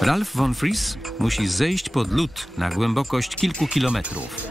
Ralph von Fries musi zejść pod lód na głębokość kilku kilometrów.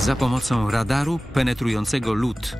Za pomocą radaru penetrującego lód.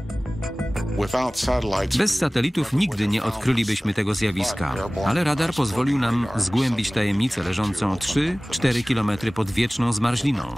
Bez satelitów nigdy nie odkrylibyśmy tego zjawiska, ale radar pozwolił nam zgłębić tajemnicę leżącą 3-4 km pod wieczną zmarzliną.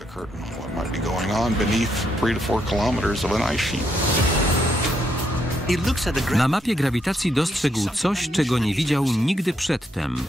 Na mapie grawitacji dostrzegł coś, czego nie widział nigdy przedtem.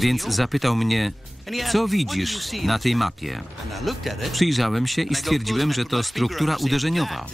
Więc zapytał mnie, co widzisz na tej mapie? Przyjrzałem się i stwierdziłem, że to struktura uderzeniowa.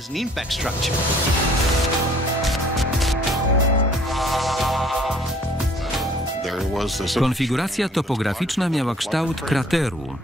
Konfiguracja topograficzna miała kształt krateru.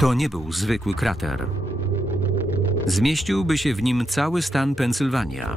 To nie był zwykły krater. Zmieściłby się w nim cały stan Pensylwania.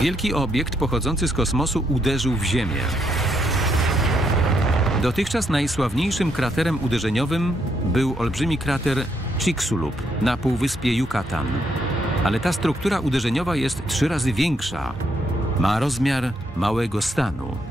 Wielki obiekt pochodzący z kosmosu uderzył w Ziemię. Dotychczas najsławniejszym kraterem uderzeniowym był olbrzymi krater Chicxulub na półwyspie Yucatan. Ale ta struktura uderzeniowa jest trzy razy większa. Ma rozmiar małego stanu.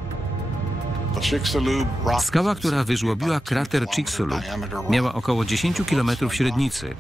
Skała, która wyżłobiła krater Chicxulub, miała około 10 km średnicy.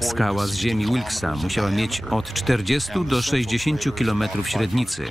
Skała z ziemi Wilkesa musiała mieć od 40 do 60 km średnicy.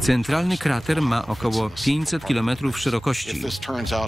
Centralny krater ma około 500 km szerokości.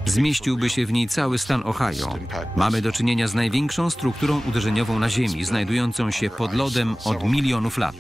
Zmieściłby się w niej cały stan Ohio. Mamy do czynienia z największą strukturą uderzeniową na Ziemi, znajdującą się pod lodem od milionów lat.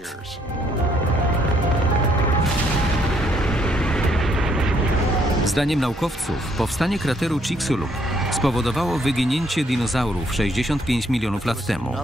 Zdaniem naukowców powstanie krateru Chicxulub spowodowało wyginięcie dinozaurów 65 milionów lat temu.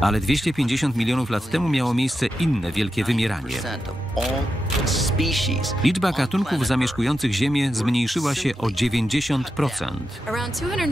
Ale 250 milionów lat temu miało miejsce inne wielkie wymieranie. Liczba gatunków zamieszkujących Ziemię zmniejszyła się o 90%.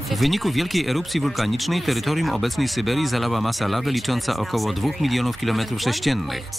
W wyniku wielkiej erupcji wulkanicznej terytorium obecnej Syberii zalała masa lawy licząca około 2 milionów kilometrów sześciennych.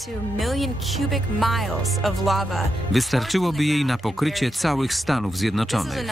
Wystarczyłoby jej na pokrycie całych Stanów Zjednoczonych.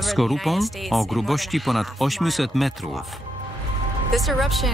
Skorupą o grubości ponad 800 metrów.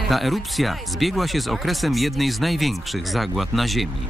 Ta erupcja zbiegła się z okresem jednej z największych zagład na Ziemi.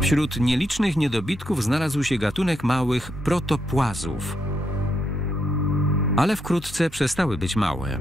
Wśród nielicznych niedobitków znalazł się gatunek małych protopłazów. Ale wkrótce przestały być małe.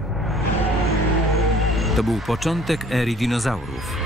To był początek ery dinozaurów.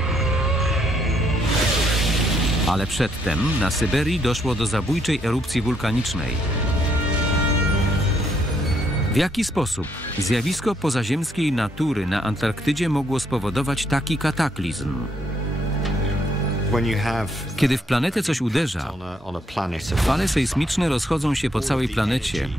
Ale przedtem na Syberii doszło do zabójczej erupcji wulkanicznej. W jaki sposób zjawisko pozaziemskiej natury na Antarktydzie mogło spowodować taki kataklizm? Kiedy w planetę coś uderza, fale sejsmiczne rozchodzą się po całej planecie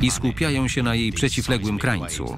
i skupiają się na jej przeciwległym krańcu.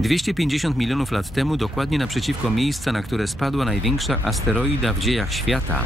250 milionów lat temu, dokładnie naprzeciwko miejsca, na które spadła największa asteroida w dziejach świata,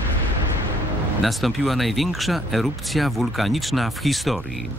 nastąpiła największa erupcja wulkaniczna w historii.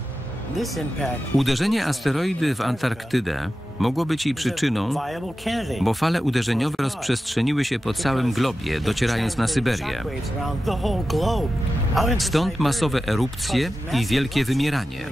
Uderzenie asteroidy w Antarktydę mogło być jej przyczyną, bo fale uderzeniowe rozprzestrzeniły się po całym globie, docierając na Syberię. Stąd masowe erupcje i wielkie wymieranie.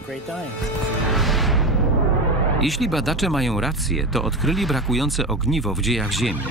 Jeśli badacze mają rację, to odkryli brakujące ogniwo w dziejach Ziemi.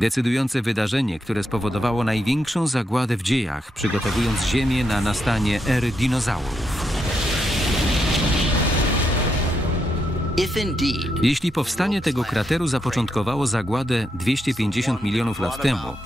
Decydujące wydarzenie, które spowodowało największą zagładę w dziejach, przygotowując Ziemię na nastanie ery dinozaurów. Jeśli powstanie tego krateru zapoczątkowało zagładę 250 milionów lat temu,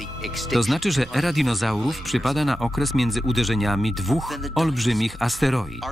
to znaczy, że era dinozaurów przypada na okres między uderzeniami dwóch olbrzymich asteroid.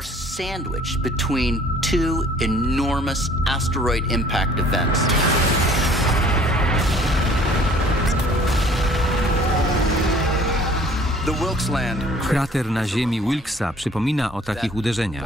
Krater na ziemi Wilkesa przypomina o takich uderzeniach.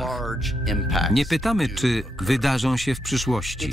Nie pytamy, czy wydarzą się w przyszłości.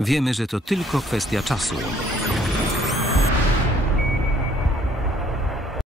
Wiemy, że to tylko kwestia czasu.